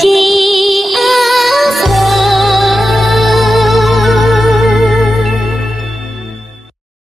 जी